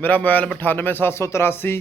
ਮੇਰਾ ਮੋਬਾਈਲ 98783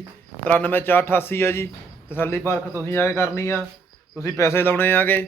93488 ਹੈ ਜੀ। ਤਸੱਲੀ ਪਰਖ ਤੁਸੀਂ ਆ ਕੇ ਕਰਨੀ ਆ। ਤੁਸੀਂ ਪੈਸੇ ਲਾਉਣੇ ਆਗੇ।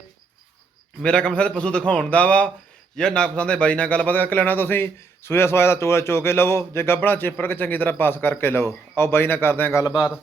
ਮੇਰਾ ਕੰਮ ਸਾਰੇ ਪਸ਼ੂ ਦਿਖਾਉਣ ਦਾ ਵਾ। ਜੇ ਨਾ ਪਸੰਦ ਹੈ ਬਾਈ ਨਾਲ ਗੱਲਬਾਤ ਕਰਕੇ ਲੈਣਾ ਤੁਸੀਂ ਸੂਆ ਸਵਾਇਆ ਦਾ ਚੋਲਾ ਚੋ ਕੇ ਲਵੋ। ਜੇ ਗੱਬਣਾ ਚੇਪੜ ਕੇ ਚੰਗੀ ਤਰ੍ਹਾਂ ਪਾਸ ਕਰਕੇ ਲਵੋ। ਆਓ ਬਾਈ ਨਾਲ ਕਰਦੇ ਆਂ ਗੱਲਬਾਤ।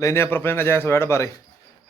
ਲੈਨੇ ਆ ਪ੍ਰਪਿੰਗ ਜੈਸ ਵੈਡ ਬਾਰੇ।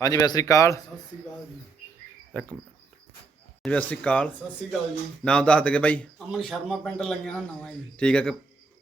ਹਾਂਜੀ ਵੈਸਰੀ ਕਾਲ ਸਤਿ ਸ਼੍ਰੀ ਅਕਾਲ ਜੀ। ਇੱਕ ਮਿੰਟ। ਜੀ ਵੈਸਰੀ ਕਾਲ ਸਤਿ ਸ਼੍ਰੀ ਅਕਾਲ ਜੀ। ਨਾਮ ਦੱਸ ਦੇ ਬਾਈ। ਅਮਨ ਸ਼ਰਮਾ ਪਿੰਡ ਲੱਗਿਆ ਨਵਾਂ ਜੀ। ਠੀਕ ਹੈ ਕਿ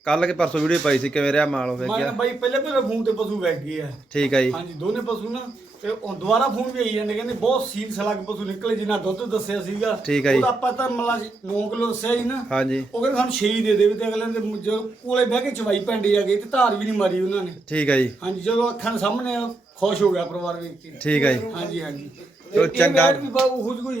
ਕੱਲ ਕੇ ਪਰਸੋਂ ਵੀਡੀਓ ਪਾਈ ਸੀ ਕਿਵੇਂ ਰਿਹਾ ਮਾਲ ਹੋ ਮੈਂ ਗਿਆ? ਬਾਈ ਪਹਿਲੇ ਪਹਿਲੇ ਫੋਨ ਤੇ ਪਸ਼ੂ ਵਗ ਗਏ ਆ। ਠੀਕ ਹੈ ਜੀ। ਹਾਂਜੀ ਦੋਨੇ ਪਸ਼ੂ ਨਾ ਤੇ ਉਹ ਦੁਬਾਰਾ ਫੋਨ ਵੀ ਆਈ ਜਾਂਦੇ ਕਹਿੰਦੇ ਬਹੁਤ ਸੀਲ ਸਲੱਗ ਪਸ਼ੂ ਨਿਕਲੇ ਜਿੰਨਾ ਦੁੱਧ ਦੱਸਿਆ ਸੀਗਾ। ਠੀਕ ਹੈ ਜੀ। ਉਹਦਾ ਆਪਾਂ ਤਾਂ ਮਲਾ 9 ਕਿਲੋ ਦੱਸਿਆ ਸੀ ਨਾ। ਹਾਂਜੀ। ਉਹ ਕਹਿੰਦੇ ਸਾਨੂੰ 6 ਦੇ ਦੇਵੇ ਤੇ ਅਗਲੇ ਦੇ ਜੋ ਕੋਲੇ ਬਹਿ ਕੇ ਚਵਾਈ ਪੈਂਦੀ ਆ ਗਈ ਤੇ ਧਾਰ ਵੀ ਨਹੀਂ ਮਾਰੀ ਉਹਨਾਂ ਨੇ। ਠੀਕ ਹੈ ਜੀ। ਹਾਂਜੀ ਜਦੋਂ ਅੱਖਾਂ ਦੇ ਸਾਹਮਣੇ ਆ, ਖੁਸ਼ ਹੋ ਗਿਆ ਪਰਿਵਾਰ ਵੇਖ ਕੇ। ਠੀਕ ਹੈ ਜੀ। ਹਾਂਜੀ ਹਾਂਜੀ। ਇਹ ਚੰਗਾ। ਵੀ ਬਾ ਉਹ ਕੋਈ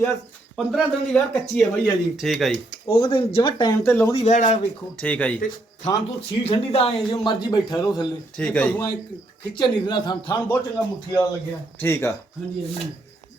ਯਾਰ 15 ਦਿਨ ਦੀ ਵੈਟ ਕੱਚੀ ਹੈ ਬਾਈ ਆ ਜੀ ਠੀਕ ਹੈ ਜੀ। ਉਹ ਕਹਿੰਦੇ ਜਿਵੇਂ ਟਾਈਮ ਤੇ ਲਾਉਂਦੀ ਵੈੜ ਆ ਵੇਖੋ। ਠੀਕ ਹੈ ਜੀ। ਤੇ ਥਾਂ ਤੋਂ ਸੀ ਠੰਡੀ ਦਾ ਆਏ ਜੋ ਮਰਜ਼ੀ ਬੈਠਾ ਰਹੋ ਥੱਲੇ। ਠੀਕ ਹੈ ਜੀ। ਪਸ਼ੂਆਂ ਇੱਕ ਖਿੱਚੇ ਨਹੀਂ ਦੇਣਾ ਥਾਂ ਥਾਂ ਬਹੁਤ ਚੰਗਾ ਮੁੱਠੀ ਵਾਲਾ ਲੱਗਿਆ। ਠੀਕ ਆ। ਹਾਂਜੀ ਹਾਂਜੀ।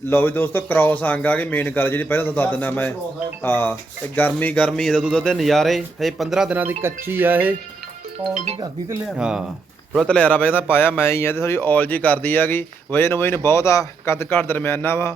ਲਓ ਜੀ ਦੋਸਤੋ ਕ੍ਰਾਸ ਅੰਗ ਆ ਗਈ ਮੇਨ ਗੱਲ ਜਿਹੜੀ ਪਹਿਲਾਂ ਤੁਹਾਨੂੰ ਦੱਸ ਦਿੰਦਾ ਮੈਂ। ਹਾਂ ਤੇ ਗਰਮੀ ਗਰਮੀ ਇਹਦੇ ਦੁੱਧ ਦੇ ਨਜ਼ਾਰੇ। ਇਹ 15 ਦਿਨਾਂ ਦੀ ਕੱਚੀ ਆ ਇਹ। ਔਰ ਦੀ ਕਰਦੀ ਤੇ ਲਿਆ। ਹਾਂ। ਪੂਰਾ ਤਲਿਆਰਾ ਵੇ ਤਾਂ ਪਾਇਆ ਮੈਂ ਹੀ ਆ ਤੇ ਥੋੜੀ ਔਲ ਜੀ ਕਰਦੀ ਹੈਗੀ ਵਜਨ ਵਜਨ ਬਹੁਤ ਆ ਕੱਦ ਘੱਟ ਦਰਮਿਆਨਾ ਵਾ।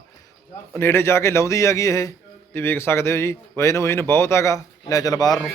ਨੇੜੇ ਜਾ ਕੇ ਲਾਉਂਦੀ ਹੈਗੀ ਇਹ ਤੇ ਵੇਖ ਸਕਦੇ ਹੋ ਜੀ ਵਜਨ ਵਜਨ ਬਹੁਤ ਹੈਗਾ ਲੈ ਚੱਲ ਬਾਹਰ ਨੂੰ।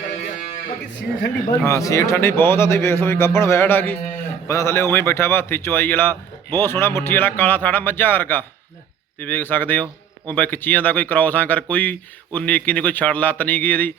ਬਾਕੀ ਸੀ ਠੰਡੀ ਬਾਹਰ ਹਾਂ ਸੀਟ ਠੰਡੀ ਬਹੁਤ ਆ ਤੁਸੀਂ ਵੇਖ ਸਕਦੇ ਗੱਬਣ ਵੈੜ ਆ ਗਈ ਬੰਦਾ ਥੱਲੇ ਉਵੇਂ ਹੀ ਬੈਠਾ ਵਾ ਹੱਥੀ ਚਵਾਈ ਵਾਲਾ ਬਹੁਤ ਸੋਹਣਾ ਮੁੱਠੀ ਵਾਲਾ ਕਾਲਾ ਥਾੜਾ ਮੱਝਾ ਵਰਗਾ। ਤੇ ਵੇਖ ਸਕਦੇ ਹੋ ਉਹ ਬਾਈ ਖਿੱਚੀਆਂ ਦਾ ਕੋਈ ਕ੍ਰਾਸਾਂ ਕਰ ਕੋਈ 19 21 ਨਹੀਂ ਕੋਈ ਛੜ ਲੱਤ ਨਹੀਂ ਗਈ ਇਹਦੀ।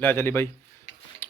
ਲੈ ਚੱਲੀ ਬਾਈ।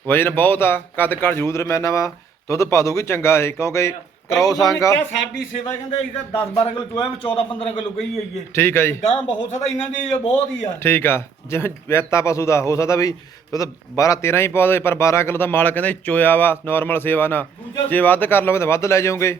ਵਜਨ ਬਹੁਤ ਆ ਕੱਦ ਘੜ ਜ਼ਰੂਰ ਦਰਮਿਆਨਾ ਵਾ। ਦੁੱਧ ਪਾ ਦੋਗੀ ਚੰਗਾ ਇਹ ਕਿਉਂਕਿ ਕ੍ਰਾਸ ਅੰਗ ਆ ਸਾਡੀ ਸੇਵਾ ਕਹਿੰਦੇ ਤਾਂ 10 12 ਕਿਲੋ ਚੋਇਆ ਮੈਂ 14 15 ਕਿਲੋ ਗਈ ਆਈਏ ਠੀਕ ਆ ਜੀ। ਗਾਂ ਬਹੁਤ ਸਕਦਾ ਇਹਨਾਂ ਦੀ ਬਹੁਤ ਹੀ ਆ। ਠੀਕ ਆ ਜਿਵੇਂ ਵੈਤਾ ਪਸ਼ੂ ਦਾ ਹੋ ਸਕਦਾ ਵੀ ਦੁੱਧ 12 13 ਹੀ ਪਾ ਦੇ ਪਰ 12 ਕਿਲੋ ਦਾ ਮਾਲ ਕਹਿੰਦੇ ਚੋਇਆ ਵਾ ਨਾਰਮਲ ਸੇਵਾ ਨਾ ਜੇ ਵੱਧ ਕਰ ਲਓਗੇ ਤਾਂ ਵੱਧ ਲੈ ਜਾਓਗੇ।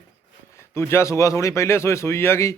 ਦੂਜਾ ਸੂਆ ਸੋਣੀ ਪਹਿਲੇ ਸੂਏ ਸੂਈ ਹੈਗੀ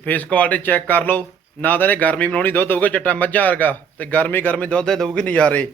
ਫੇਸ ਕੁਆਲਿਟੀ ਚੈੱਕ ਕਰ ਲਓ। ਨਾ ਤਾਂ ਇਹਨੇ ਗਰਮੀ ਬਣਾਉਣੀ ਦੁੱਧ ਦਊਗਾ ਚਿੱਟਾ ਮੱਝਾਂ ਵਰਗਾ ਤੇ ਗਰਮੀ ਗਰਮੀ ਦੁੱਧ ਦੇ ਦਊਗੀ ਨਜ਼ਾਰੇ।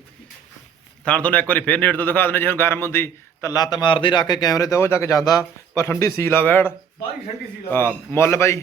ਥਾਣ ਤੁਹਾਨੂੰ ਇੱਕ ਵਾਰੀ ਫੇਰ ਨੇੜ ਤੋਂ ਦਿਖਾ ਦਿੰਦੇ ਜੇ ਹੁਣ ਗਰਮ ਹੁੰਦੀ। ਤਾਂ ਲੱਤ ਮਾਰਦੀ ਰੱਖ ਕੇ ਕੈਮਰੇ ਤੇ ਉਹ ਤੱਕ ਜਾਂਦਾ ਪਰ ਠੰਡੀ ਸੀਲ ਆ ਵੈੜ। ਬਾਹਲੀ ਠੰਡੀ ਸੀ ਆ ਮੁੱਲ ਬਾਈ।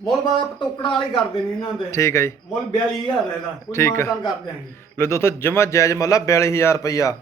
ਮੁੱਲ ਬਾਪ ਟੋਕੜਾ ਵਾਲੀ ਕਰਦੇ ਨੇ ਇਹਨਾਂ ਦੇ। ਠੀਕ ਹੈ ਜੀ। ਮੁੱਲ 42000 ਇਹਦਾ। ਕੋਈ। ਮਾਨਤਾਨ ਕਰ ਦਿਆਂਗੇ ਲੋ ਦੋਸਤੋ ਜਮਾ ਜਾਇਜ਼ ਮੁੱਲ ਆ 42000 ਰੁਪਈਆ।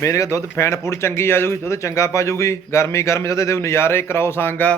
ਮੇਰੇ ਕੋਲ ਦੁੱਧ ਫੈਨ ਪੂਰੀ ਚੰਗੀ ਆ ਜੂਗੀ ਦੁੱਧ ਚੰਗਾ ਪਾ ਜੂਗੀ ਗਰਮੀ ਗਰਮੀ ਦੁੱਧ ਦੇ ਨਜ਼ਾਰੇ ਕਰਾਓ ਸੰਗਾ।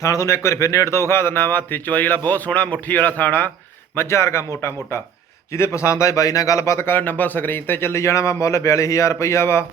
ਥਾਣਾ ਤੁਹਾਨੂੰ ਇੱਕ ਵਾਰੀ ਫਿਰ ਨੇੜ ਤੋਂ ਵਿਖਾ ਦਿੰਦਾ ਵਾ ਹੱਥੀ ਚਵਾਈ ਵਾਲਾ ਬਹੁਤ ਸੋਹਣਾ ਮੁੱਠੀ ਵਾਲਾ ਥਾਣਾ। ਮੱਝਾਂ ਵਰਗਾ ਮੋਟਾ ਮੋਟਾ ਜਿਹਦੇ ਪਸੰਦ ਆਏ ਬਾਈ ਨਾਲ ਗੱਲਬਾਤ ਕਰ ਨੰਬਰ ਸਕਰੀਨ ਤੇ ਚੱਲੀ ਜਾਣਾ ਵਾ ਮੁੱਲ 42000 ਰੁਪਈਆ ਵਾ।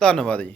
ਧੰਨਵਾਦ ਜੀ।